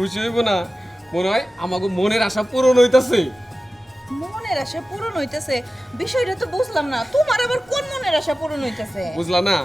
খুশি হইব না মনে হয় আমাকে মনের আশা পূরণ হইতাছে। মনের আশা পূরণ হইতেছে? বিষয়টা তো বুঝলাম না। তোমার আবার কোন মনের আশা পূরণ হইতেছে? বুঝলা না?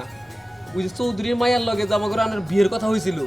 ওই যে চৌধুরী মায়ের লগে যে আমাকে রানার বিয়ের কথা হয়েছিল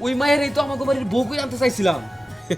ওই মায়ের তো আমাকে বাড়ির বউ করে আনতে চাইছিলাম।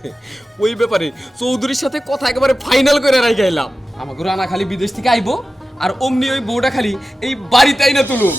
ওই ব্যাপারে চৌধুরীর সাথে কথা একেবারে ফাইনাল করে রাখি এলাম আমাকে রানা খালি বিদেশ থেকে আইবো আর অমনি ওই বউটা খালি এই বাড়িতেই না তুলুম।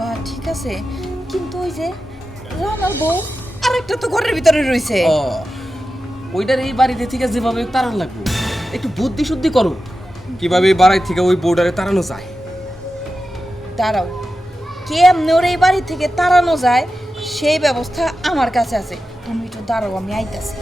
না ঠিক আছে। কিন্তু ওই যে রানার বউ আরেকটা তো ঘরের ভিতরে রইছে ও ওইটার এই বাড়িতে থেকে যেভাবে তাড়ান লাগবে একটু বুদ্ধি শুদ্ধি করো। কীভাবে এই বাড়ি থেকে ওই বউটারে তাড়ানো যায়? দাঁড়াও কেমনে ওর এই বাড়ি থেকে তাড়ানো যায় সেই ব্যবস্থা আমার কাছে আছে। তুমি একটু দাঁড়াও আমি আইতাছি।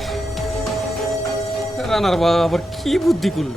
রানার বাবা আবার কি বুদ্ধি করল?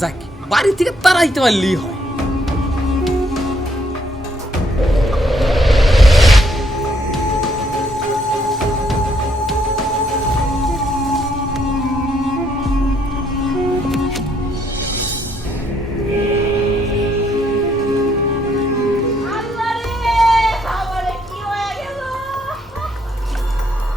যাক বাড়ি থেকে তাড়াইতে পারলেই হয়।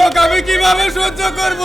শোক আমি কীভাবে সহ্য করব?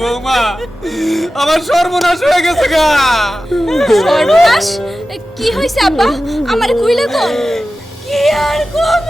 বৌমা আমার সর্বনাশ হয়ে গেছে গা। সর্বনাশ? কি হয়েছে আব্বা? আমার কইলে কোন? কি আর কোন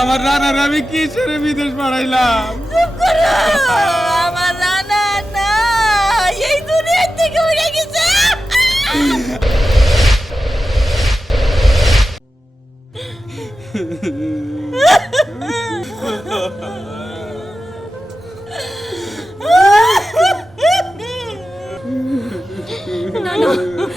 আমার রানার আমি কি ছেড়ে বিদেশ পাঠাইলাম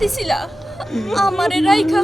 দিছিলা আমারে রাইখা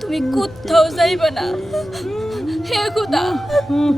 তুমি কোথাও যাইবা না। হে খুদা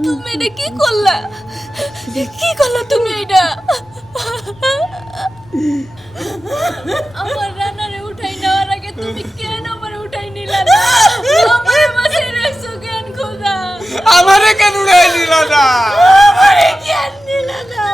তুমি এটা কি করলা? কি করলা তুমি এটা? আমার রানারে উঠাই নেওয়ার আগে তুমি কেন আমারে উঠাই নিলা না? আমার মাসে রাখছো কেন খুদা? আমারে কেন উড়াই দিল না? আমারে জ্ঞান দিল না?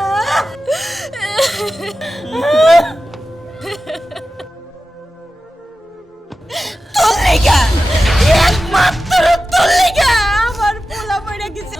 একমাত্র তোর লেগা আমার পোলা পড়ে গেছে।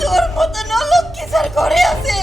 তোর মতো নলক্ষী স্যার ঘরে আছে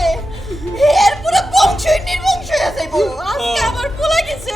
এর বংশই নির্বংশ হয়ে যাইব। আজকে আমার পোলা গেছে,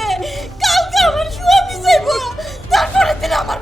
কালকে আমার স্বামী যাইব। তারপরে তুই আমার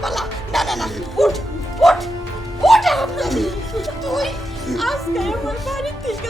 বাড়ি থেকে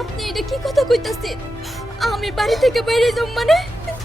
আপনি এটা কি কথা কইতাছেন? আমি বাড়ি থেকে বাইরে যাব মানে?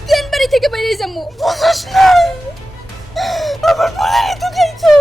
কেন বাড়ি থেকে বাইরে যাব? বুঝছ না। আমার পোলারে তো খাইছো।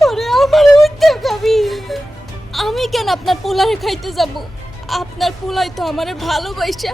পরে আমার উঠতে খাবি। আমি কেন আপনার পোলারে খাইতে যাব? আপনার পোলাই তো আমারে ভালোবাসা।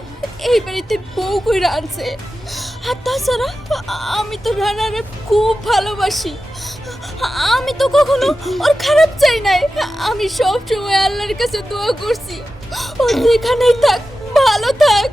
এই বাড়িতে বউ কইরা আনছে। আর তাছাড়া আমি তো রানারে খুব ভালোবাসি। আমি তো কখনো ওর খারাপ চাই নাই। আমি সব সময় আল্লাহর কাছে দোয়া করছি। ও যেখানেই থাক ভালো থাক।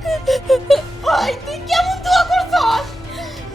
ভাই তুই কেমন দোয়া করছস?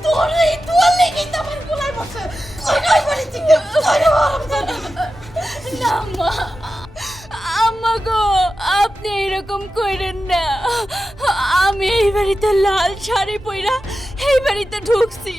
তোর এই দোয়া লেগেই তো আমার পোলায় বসে কই নয় কই না, মা। আম্মা গো, আপনি এরকম করেন না। আমি এই বাড়িতে লাল শাড়ি পইরা এই বাড়িতে ঢুকছি।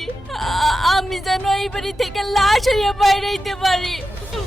আমি যেন এই বাড়ি থেকে লাশ হইয়া বাইরেইতে পারি।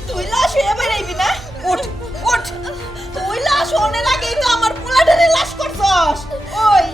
তুই লাশ হয়ে বেরাইবি না? উঠ তুই লাশ হনের আগেই তো আমার পোলাটারে লাশ করছস ওই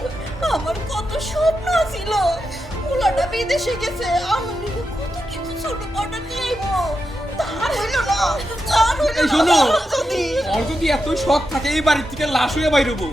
আমার কত স্বপ্ন ছিল পোলাটা বিদেশে গেছে আমার লিগে কত কিছু ছোট বড় নিয়ে আইবো তার হইল না তার হইল এই শোনো। যদি ওর যদি এত শখ থাকে এই বাড়ির থেকে লাশ হয়ে বাইরবো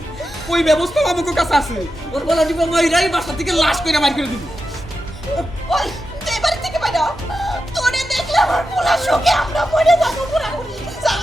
ওই ব্যবস্থা আমাকে কাছে আছে ওর বলা দিব মাইরাই বাসা থেকে লাশ কইরা বাইর করে দিবি ওই তুই বাড়ি থেকে বাইরে। তোরে দেখলে আমার পোলা শোকে আমরা মরে যাব যা যা।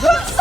দেখছ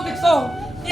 দেখছ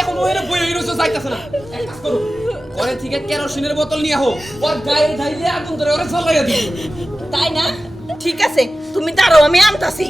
এখন ওইরে বই হইরো যাইতাছে না এক কাজ করো ঘরে আছে কেরোসিনের বোতল নিয়ে আহো। ওর গায়ে ঢাইলে আগুন ধরে ওরে জ্বলাইয়া দিবি। তাই না? ঠিক আছে তুমি দাঁড়াও আমি আনতাছি।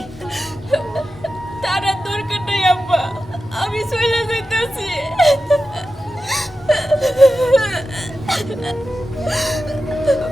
তার আর দরকার নাই আব্বা আমি চলে যাইতেছি।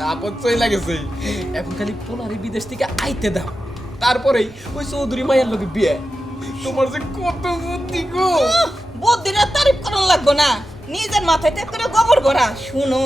আপদ চইলা গেছে এখন খালি পোলারে বিদেশ থেকে আইতে দাও। তারপরেই ওই চৌধুরী মায়ের লোকে বিয়ে। তোমার যে কত বুদ্ধি গো! বদিনের তারিফ করার লাগবো না। নিজের মাথায় ত্যাগ করে গোবর ভরা শুনো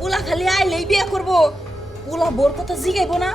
উলা খালি আইলেই বিয়ে করব। উলা বোর কথা জিগাইবো না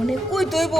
অনেক কই দইব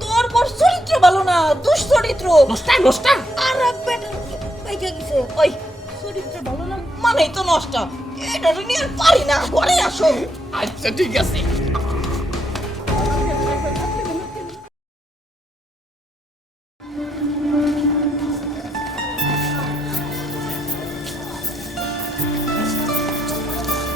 তোর বর চরিত্র ভালো না দুশ্চরিত্র। নষ্টা নষ্টা। আর এক বেটার পাইকা গেছে। ওই চরিত্র ভালো না মানেই তো নষ্ট। এটা নিয়ে আর পারি না ঘরে আসো। আচ্ছা ঠিক আছে।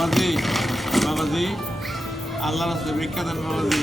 বাবাজি বাবাজি আল্লাহ রাস্তায় ভিক্ষা বাবাজি।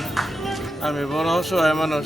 আমি বড় অসহায় মানুষ।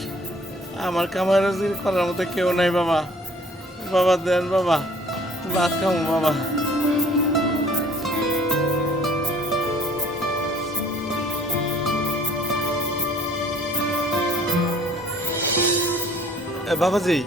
আমার কামাই করার মতো কেউ নাই বাবা। বাবা, দেন বাবা। ভাত খাব বাবা। বাবাজি,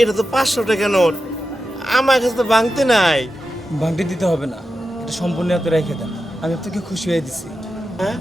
এটা তো পাঁচশো টাকা নোট। আমার কাছে তো ভাঙতে নাই। ভাঙতে দিতে হবে না। এটা সম্পূর্ণ আপনি রেখে দেন আমি আপনাকে খুশি হয়ে দিছি। হ্যাঁ?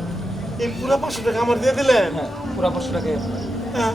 এই পুরো পাঁচশো টাকা আমার দিয়ে দিলেন? হ্যাঁ পুরো পাঁচশো টাকায় হ্যাঁ।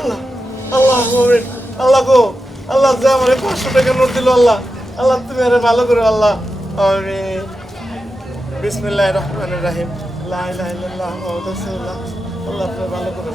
আল্লাহ আল্লাহ আল্লাহ গো আল্লাহ যা আমার পাঁচশো টাকা নোট দিল আল্লাহ আল্লাহ তুমি আরে ভালো করো আল্লাহ। আমি বিসমিল্লাহ রহমান রাহিম। আল্লাহ আপনি ভালো করো।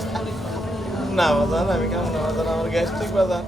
না বাজান আমি কেমন না বাজান আমার গ্যাস্ট্রিক বাজান।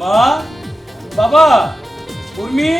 মা বাবা উর্মি।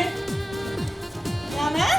রানা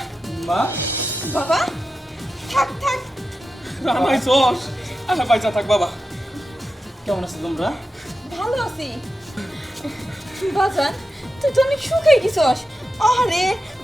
মা? বাবা? থাক থাক। রানাই সস পয়সা থাক বাবা। কেমন আছো তোমরা? ভালো আছি। বাজান তুই তো অনেক সুখে গেছস। আরে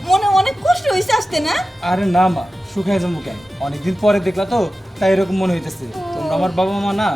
মনে অনেক কষ্ট হয়েছে আসতে না? আরে না মা। শুকায় যাব কেন? অনেকদিন পরে দেখলা তো তাই এরকম মনে হইতেছে। তোমরা আমার বাবা মা না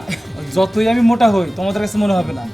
যতই আমি মোটা হই তোমাদের কাছে মনে হবে না।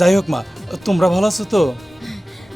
যাই হোক মা তোমরা ভালো আছো তো?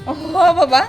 ও বাবা।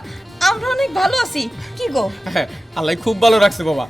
আমরা অনেক ভালো আছি। কি গো? হ্যাঁ আল্লাহ খুব ভালো রাখছে বাবা।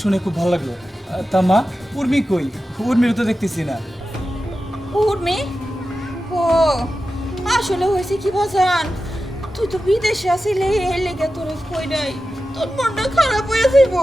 শুনে খুব ভালো লাগল। তা মা উর্মি কই? উর্মির তো দেখতেছি না। উর্মি? ও আসলে হয়েছে কি বাজান তুই তো বিদেশে আসিলে এর লেগে তোর কই নাই? তোর মনটা খারাপ হয়ে যাইব।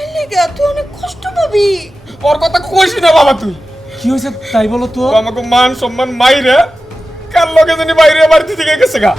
এর লেগে তুই অনেক কষ্ট পাবি। ওর কথা কইছি না বাবা তুই। কি হয়েছে তাই বলো তো? আমাকে মান সম্মান মাইরে কার লগে জানি বাইরে বাড়িতে থেকে গেছে গা।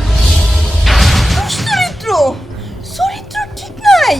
চরিত্র ঠিক নাই।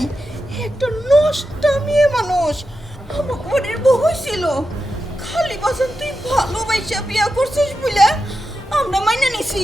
একটা নষ্টা মেয়ে মানুষ। আমার ঘরের বউ হয়েছিল খালি বাসন তুই ভালোবাসা বিয়া করছিস বলে আমরা মাইনে নিছি।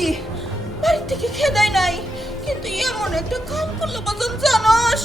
বাড়ি থেকে খেদাই নাই। কিন্তু এমন একটা কাম করল বাসন জানস?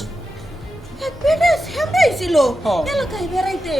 এক বেটা স্যামরাইছিল হ্যাঁ। এলাকায় বেড়াইতে।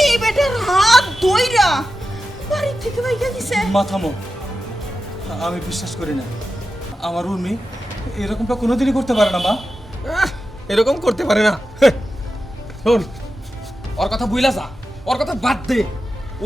এই বেটার হাত ধইরা বাড়ি থেকে বাইকা দিছে। মাথামো আমি বিশ্বাস করি না। আমার উর্মি এরকমটা কোনোদিনই করতে পারে না মা। আহ, এরকম করতে পারে না। শোন ওর কথা বুইলা যা। ওর কথা বাদ দে।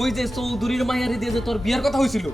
ওই যে চৌধুরীর মায়ারি দিয়ে যে তোর বিয়ের কথা হয়েছিল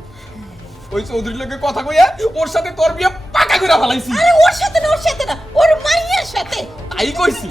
ওই চৌধুরীর লোকে কথা কইয়া ওর সাথে তোর বিয়ে পাকা করে ফেলাইছি। আরে ওর সাথে না ওর সাথে না ওর মাইয়ের সাথে। তাই কইছি।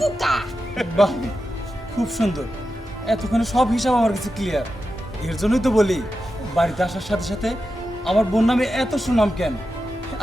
বাহ খুব সুন্দর। এতক্ষণে সব হিসাব আমার কাছে ক্লিয়ার এর জন্যই তো বলি বাড়িতে আসার সাথে সাথে আমার বোন নামে এত সুনাম কেন?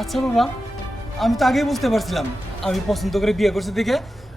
আচ্ছা বাবা আমি তো আগেই বুঝতে পারছিলাম। আমি পছন্দ করে বিয়ে করছি দেখে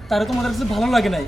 তারা তোমাদের কাছে ভালো লাগে নাই।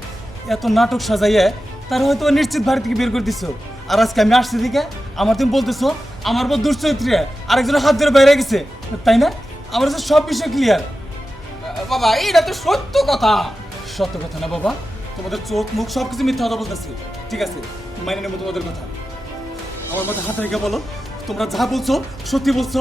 এত নাটক সাজাইয়ে তারা হয়তো নিশ্চিত বাড়ি থেকে বের করে দিছো। আর আজকে আমি আসছি দিকে আমার তুমি বলতেছো আমার বউ দুশ্চরিত্রে আরেকজনের হাত ধরে বাইরে গেছে। তাই না? আমার কাছে সব বিষয় ক্লিয়ার বাবা এটা তো সত্য কথা। সত্য কথা না বাবা। তোমাদের চোখ মুখ সব কিছু মিথ্যা কথা বলতেছি। ঠিক আছে মাইনে নেব তোমাদের কথা। আমার মধ্যে হাত রেখে বলো তোমরা যা বলছো সত্যি বলছো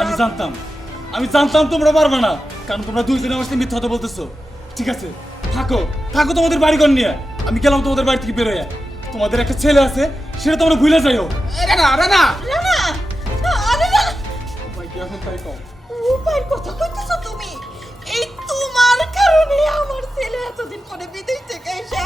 আমি জানতাম। আমি জানতাম তোমরা পারবে না। কারণ তোমরা দুইজনে আমার সাথে মিথ্যা কথা বলতেছো। ঠিক আছে? থাকো। থাকো তোমাদের বাড়িঘর নিয়ে। আমি গেলাম তোমাদের বাড়ি থেকে বেরোয়। তোমাদের একটা ছেলে আছে সেটা তোমরা ভুলে যাইও। রানা রানা! রানা! আরে না! এখন তাই কম উপায়ের কথা কইতেছো তুমি? এই তোমার কারণে আমার ছেলে এতদিন পরে বিদেশ থেকে এসে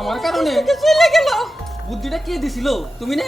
আমার কারণে? চলে গেল। বুদ্ধিটা কে দিছিল? তুমি না?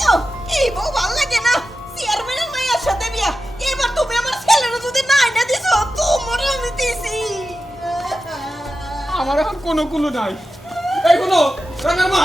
তো এই বউ ভালো লাগে না। চেয়ারম্যানের মায়ের সাথে বিয়া। এবার তুমি আমার ছেলের যদি না এনে দিছো তোমার আমি দিছি। আমার এখন কোনো কুলো নাই। এই কোনো রানা মা।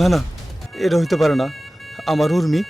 না না এটা হইতে পারে না। আমার উর্মি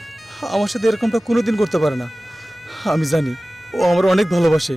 আমার সাথে এরকমটা কোনোদিন করতে পারে না। আমি জানি ও আমার অনেক ভালোবাসে।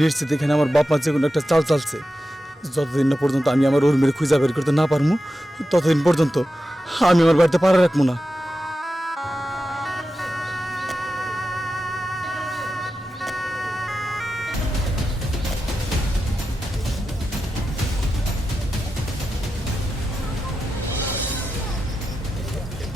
নিশ্চিত এখানে আমার বাপ মা যে কোনো একটা চাল চালছে। যতদিন না পর্যন্ত আমি আমার উর্মির খুঁজা বের করতে না পারব ততদিন পর্যন্ত আমি আমার বাড়িতে পাড়া রাখব না।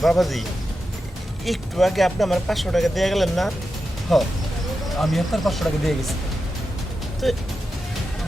বাবাজি একটু আগে আপনি আমার পাঁচশো টাকা দিয়ে গেলেন না? হ আমি আপনার পাঁচশো টাকা দিয়ে গেছি। তো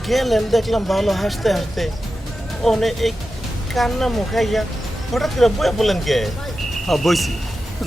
গেলেন দেখলাম ভালো হাসতে হাসতে। ওনে এই কান্না মুখাইয়া হঠাৎ করে বয়ে বললেন কে? হ্যাঁ বইছি।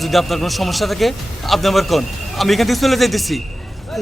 যদি আপনার কোনো সমস্যা থাকে আপনি আমার কোন? আমি এখান থেকে চলে যাইতেছি।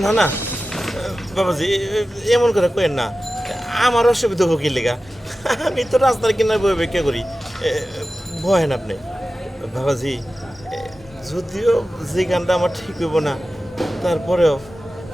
না না। বাবাজি এমন করে কেন না। আমার অসুবিধা হোক লেগা? আমি তো রাস্তার কিনারে বয়ে বেঁকে করি? ভয়েন আপনি। বাবাজি যদিও যে গানটা আমার ঠিক হইব না তারপরেও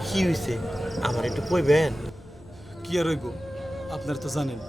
কি হয়েছে আমার একটু কইবেন? কি আর রইব আপনারা তো জানেন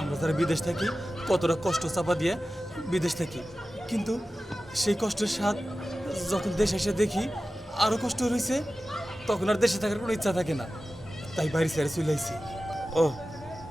আমরা যারা বিদেশ থাকি কতটা কষ্ট চাপা দিয়ে বিদেশ থাকি। কিন্তু সেই কষ্টের স্বাদ যখন দেশে এসে দেখি আরও কষ্ট রয়েছে তখন আর দেশে থাকার কোনো ইচ্ছা থাকে না। তাই বাড়ি ছেড়ে চলে আইছি। ও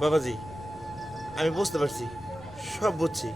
বাবাজি আমি বুঝতে পারছি সব বুঝছি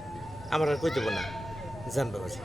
আমার আর কইতে না। যান বাবাজি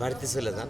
বাড়িতে চলে যান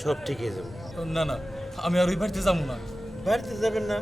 সব ঠিক হয়ে যাবে। না না আমি আর ওই বাড়িতে যাব না। বাড়িতে যাবেন না?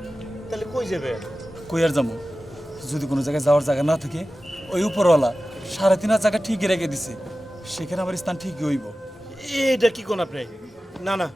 তাহলে কই যাবেন? কই আর যাব যদি কোনো জায়গায় যাওয়ার জায়গা না থাকে ওই উপরওয়ালা সাড়ে তিন জায়গা ঠিক রেখে দিছে। সেখানে আমার স্থান ঠিক হইব। এটা কি কোন আপনি? না না।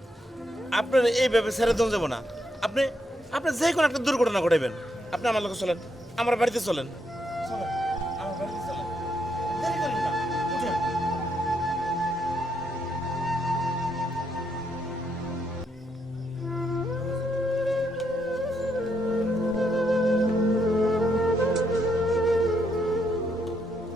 আপনার এই ব্যাপারে ছেড়ে দম যাব না। আপনি আপনি যে কোনো একটা দুর্ঘটনা ঘটাইবেন। আপনি আমার লোকে চলেন। আমার বাড়িতে চলেন,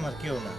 আমার কেউ না।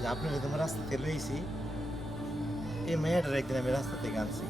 যে আপনাকে তোমার রাস্তা থেকে লইছি, এই মেয়েটার একদিন আমি রাস্তা থেকে আনছি।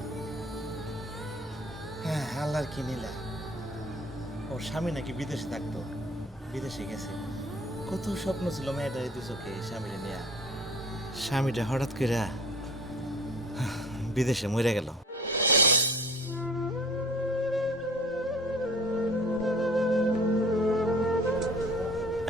হ্যাঁ আল্লাহর কি নীলা। ওর স্বামী নাকি বিদেশে থাকতো, বিদেশে গেছে। কত স্বপ্ন ছিল মেয়েটার এই দু চোখে স্বামীরে নেয়া। স্বামীটা হঠাৎ করে বিদেশে মরে গেল।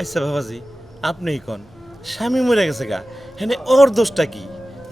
আচ্ছা বাবাজি আপনিই কন। স্বামী মরে গেছে গা। হেনে ওর দোষটা কি?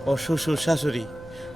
ও শ্বশুর শাশুড়ি।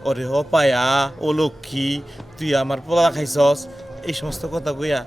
ওরে ও পায়া, ও লক্ষ্মী, তুই আমার পোলা খাইছস। এই সমস্ত কথা কইয়া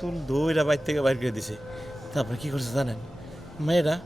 চুল দইরা বাইর থেকে বাইর করে দিছে। তারপরে কি করছে জানেন? মেয়েরা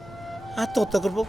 আত্মহত্যা করব।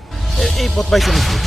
এই পথ পাইছে নিচ্ছে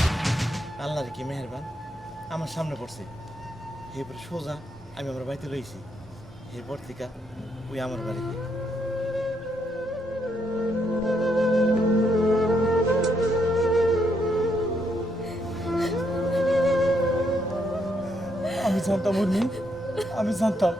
আল্লাহর কি মেহেরবান? আমার সামনে পড়ছে। এরপরে সোজা, আমি আমার বাড়িতে লইছি। এরপর থেকে ওই আমার বাড়িতে জানতাম উর্মি। আমি জানতাম,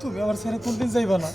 তুমি আমার ছেড়ে কোনদিন যাইবা না।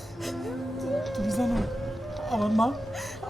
তুমি জানো, আমার মা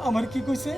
আমার কি কইছে?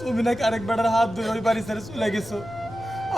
তুমি নাকি আরেক বেড়ার হাত ধরে ওই বাড়ি ছেড়ে চলে গেছো।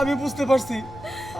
আমি বুঝতে পারছি,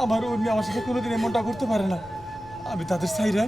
আমার উর্মি আমার সাথে কোনোদিন এমনটা করতে পারে না। আমি তাদের সাইরে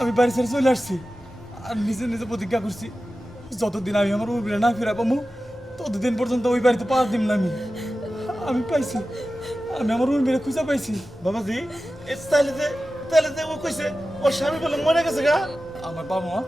আমি বাড়ি ছেড়ে চলে আসছি আর নিজে নিজে প্রতিজ্ঞা করছি, যতদিন আমি আমার উর্মিরা না ফিরা পাবো ততদিন পর্যন্ত ওই বাড়িতে পা দিম না আমি। আমি পাইছি আমি আমার উর্মিরা খুঁজে পাইছি। বাবাজি এ তাহলে যে তাহলে যে ও কইছে ওর স্বামী বলে মরে গেছে গা। আমার বাবা মা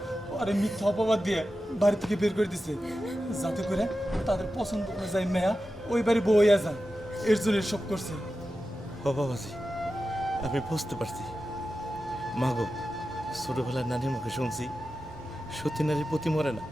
আরে মিথ্যা অপবাদ দিয়ে বাড়ি থেকে বের করে দিছে। যাতে করে তাদের পছন্দ অনুযায়ী মেয়া ওই বাড়ি বউ হইয়া যায়। এর জন্য সব করছে। বাবাজি আমি বুঝতে পারছি। মা গো ছোটবেলার নানির মুখে শুনছি সতী নারী প্রতি মরে না।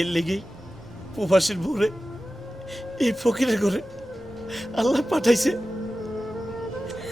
এর লেগেই প্রবাসীর ভোরে এই ফকিরের ঘরে আল্লাহ পাঠাইছে।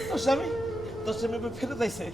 তোর স্বামী? তোর স্বামী ফেরত আইছে।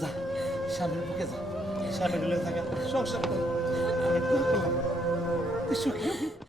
যা, স্বামীর বুকে যা। স্বামীর থাকা সংসার কর আমি করলাম তুই সুখী।